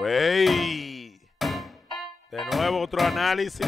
Wey. De nuevo otro análisis.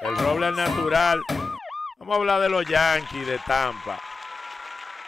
El roble al natural. Vamos a hablar de los Yankees de Tampa.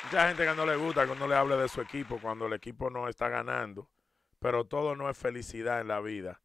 Mucha gente que no le gusta cuando le hable de su equipo, cuando el equipo no está ganando. Pero todo no es felicidad en la vida.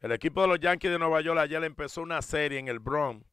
El equipo de los Yankees de Nueva York ayer empezó una serie en el Bronx,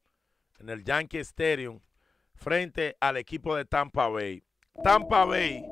en el Yankee Stadium, frente al equipo de Tampa Bay. Tampa Bay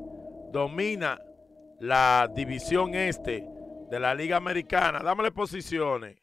domina la división este de la Liga Americana. Dámele posiciones.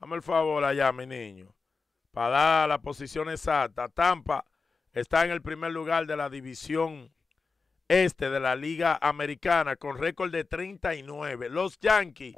Dame el favor allá, mi niño. Para dar la posición exacta. Tampa está en el primer lugar de la división este de la Liga Americana con récord de 39. Los Yankees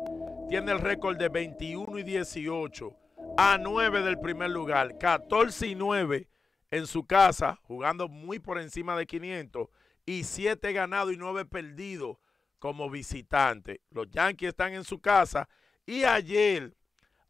tienen el récord de 21 y 18 a 9 del primer lugar. 14 y 9 en su casa, jugando muy por encima de 500 y 7 ganados y 9 perdidos como visitante. Los Yankees están en su casa y ayer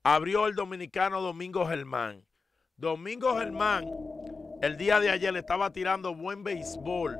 abrió el dominicano Domingo Germán. Domingo Germán, el día de ayer estaba tirando buen béisbol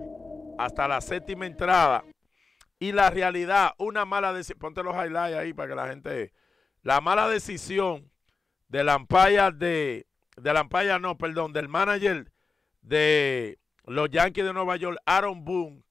hasta la séptima entrada. Y la realidad, una mala decisión, ponte los highlights ahí para que la gente... La mala decisión de la ampalla de... De la no, perdón, del manager de los Yankees de Nueva York, Aaron Boone,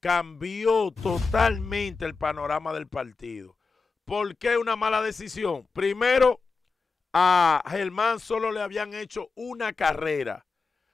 cambió totalmente el panorama del partido. ¿Por qué una mala decisión? Primero, a Germán solo le habían hecho una carrera.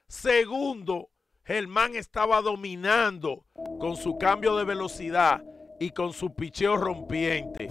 Segundo, Germán estaba dominando con su cambio de velocidad y con su picheo rompiente.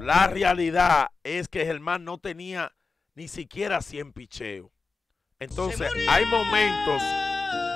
La realidad es que Germán no tenía ni siquiera 100 picheos. Entonces, hay momentos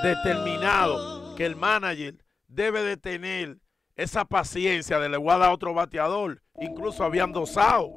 determinados que el manager debe de tener esa paciencia de le voy a otro bateador. Incluso habían dosado.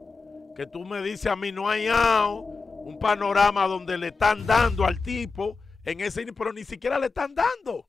Que tú me dices a mí, no hay un panorama donde le están dando al tipo en ese pero ni siquiera le están dando.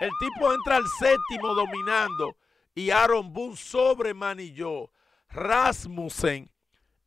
El tipo entra al séptimo dominando y Aaron Boone sobremanilló. Rasmussen,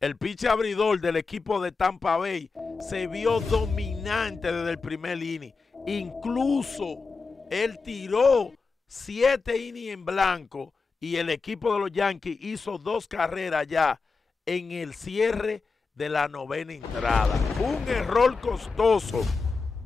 el pitch abridor del equipo de Tampa Bay, se vio dominante desde el primer inning. Incluso él tiró siete innings en blanco y el equipo de los Yankees hizo dos carreras ya en el cierre de la novena entrada. Un error costoso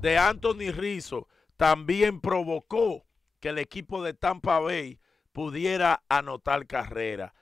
de Anthony Rizzo también provocó que el equipo de Tampa Bay pudiera anotar carrera.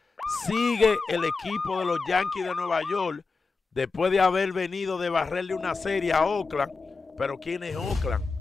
Sigue el equipo de los Yankees de Nueva York después de haber venido de barrerle una serie a Oakland. Pero ¿quién es Oakland?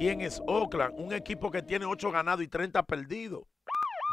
¿Quién es Oakland? Un equipo que tiene 8 ganados y 30 perdidos.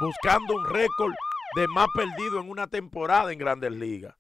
Buscando un récord de más perdido en una temporada en Grandes Ligas.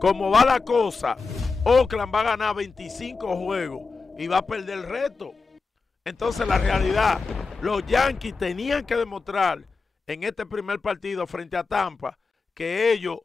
Como va la cosa, Oakland va a ganar 25 juegos y va a perder el reto. Entonces la realidad, los Yankees tenían que demostrar en este primer partido frente a Tampa que ellos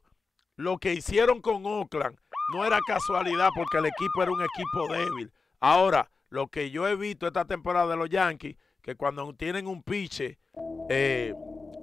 lo que hicieron con Oakland no era casualidad porque el equipo era un equipo débil. Ahora, lo que yo he visto esta temporada de los Yankees, que cuando tienen un piche, eh,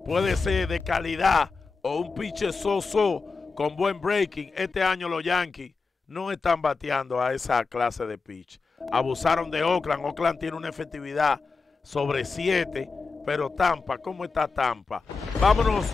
puede ser de calidad o un piche so-so con buen breaking, este año los Yankees no están bateando a esa clase de pitch abusaron de Oakland. Oakland tiene una efectividad sobre 7, pero Tampa, ¿cómo está Tampa? Vámonos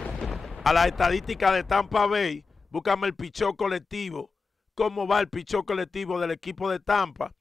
a la estadística de Tampa Bay. Búscame el pichó colectivo. ¿Cómo va el pichó colectivo del equipo de Tampa?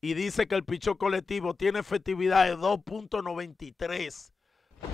Y dice que el pichó colectivo tiene efectividad de 2.93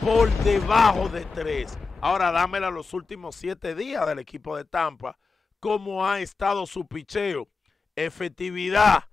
por debajo de 3. Ahora dámela los últimos 7 días del equipo de Tampa. ¿Cómo ha estado su picheo? Efectividad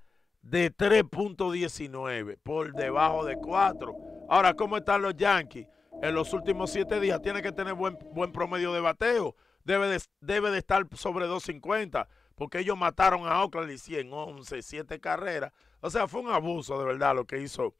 de 3.19 por debajo de 4. Ahora, ¿cómo están los Yankees? En los últimos 7 días tiene que tener buen, buen promedio de bateo. Debe de, debe de estar sobre 250 porque ellos mataron a Oakland y 100, 11, 7 carreras. O sea, fue un abuso de verdad lo que hizo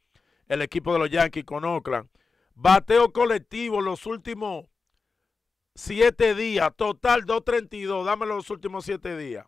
el equipo de los Yankees con Oakland. Bateo colectivo los últimos 7 días, total 232. Dámelo los últimos 7 días.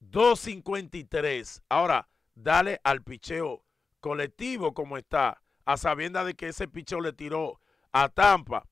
253. Ahora, dale al picheo colectivo como está, a sabienda de que ese picheo le tiró a Tampa.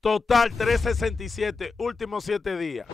Total 367, últimos 7 días.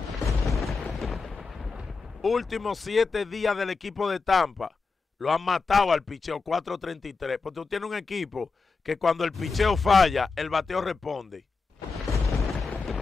Últimos 7 días del equipo de Tampa. Lo han matado al picheo 433. Porque tú tienes un equipo que cuando el picheo falla, el bateo responde.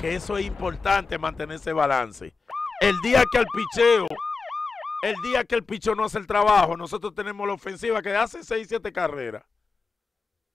que eso es importante mantener ese balance. El día que el picheo, el día que el picheo no hace el trabajo, nosotros tenemos la ofensiva que hace 6, 7 carreras.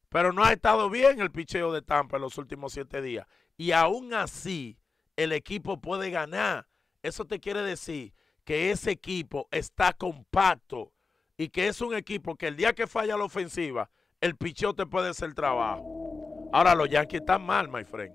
Pero no ha estado bien el picheo de Tampa en los últimos 7 días. Y aún así, el equipo puede ganar. Eso te quiere decir que ese equipo está compacto y que es un equipo que el día que falla la ofensiva, el picheo te puede hacer trabajo. Ahora los Yankees están mal, my friend.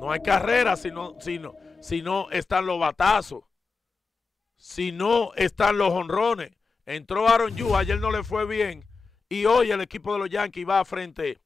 No hay carrera si no, si están los batazos. Si no están los honrones. Entró Aaron Yu, ayer no le fue bien. Y hoy el equipo de los Yankees va frente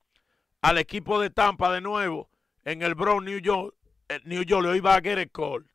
al equipo de Tampa de nuevo en el Bronx, New York. Eh, New York, hoy va a Gerrit Cole.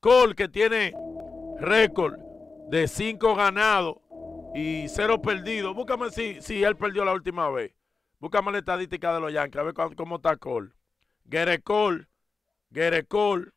Cole que tiene récord de 5 ganados y 0 perdidos. Búscame si, si él perdió la última vez. Búscame la estadística de los Yankees, a ver cómo está Cole. Gerrit Cole, Gerrit Cole,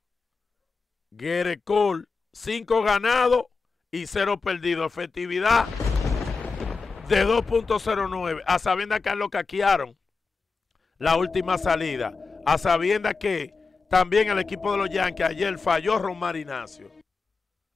Gerrit Cole, 5 ganados y 0 perdidos. Efectividad de 2.09. A sabiendas que lo caquearon la última salida. A sabiendas que también el equipo de los Yankees ayer falló Román Ignacio.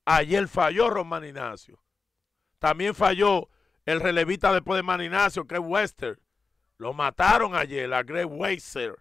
Ayer falló Román Ignacio. También falló el relevista después de Maninacio, que es Wester. Lo mataron ayer, a Greg Weiser.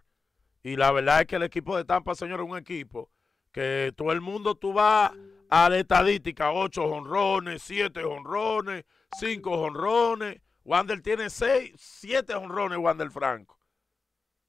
Y la verdad es que el equipo de Tampa, señor, es un equipo que todo el mundo tú vas a la estadística, 8 honrones, 7 honrones, 5 honrones. Wander tiene 6, 7 honrones, Wander Franco.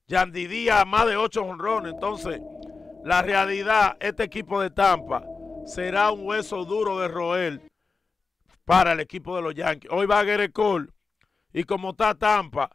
Yandy Díaz, más de 8 honrones. Entonces, la realidad, este equipo de Tampa será un hueso duro de roer para el equipo de los Yankees. Hoy va Gary Cole y como está Tampa,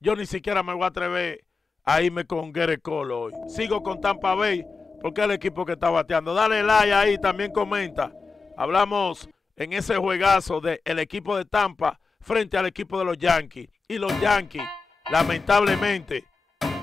yo ni siquiera me voy a atrever a irme con Gary Cole hoy. Sigo con Tampa Bay porque es el equipo que está bateando. Dale like ahí, también comenta. Hablamos en ese juegazo del equipo de Tampa frente al equipo de los Yankees. Y los Yankees, lamentablemente,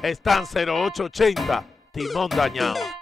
están 0880, timón dañado.